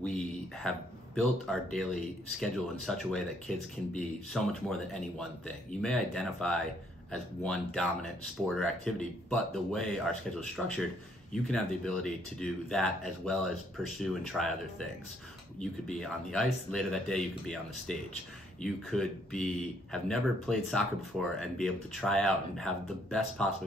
we have built our daily schedule in such a way that kids can be so much more than any one thing. You may identify as one dominant sport or activity, but the way our schedule is structured, you can have the ability to do that as well as pursue and try other things. You could be on the ice later that day, you could be on the stage. You could be have never played soccer before and be able to try out and have the best possible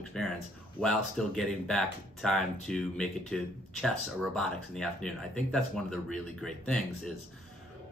experience while still getting back time to make it to chess or robotics in the afternoon. I think that's one of the really great things is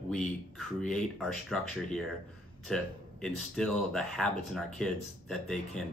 we create our structure here to instill the habits in our kids that they can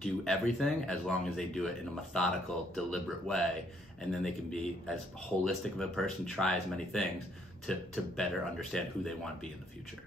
do everything as long as they do it in a methodical, deliberate way. And then they can be as holistic of a person, try as many things to, to better understand who they want to be in the future.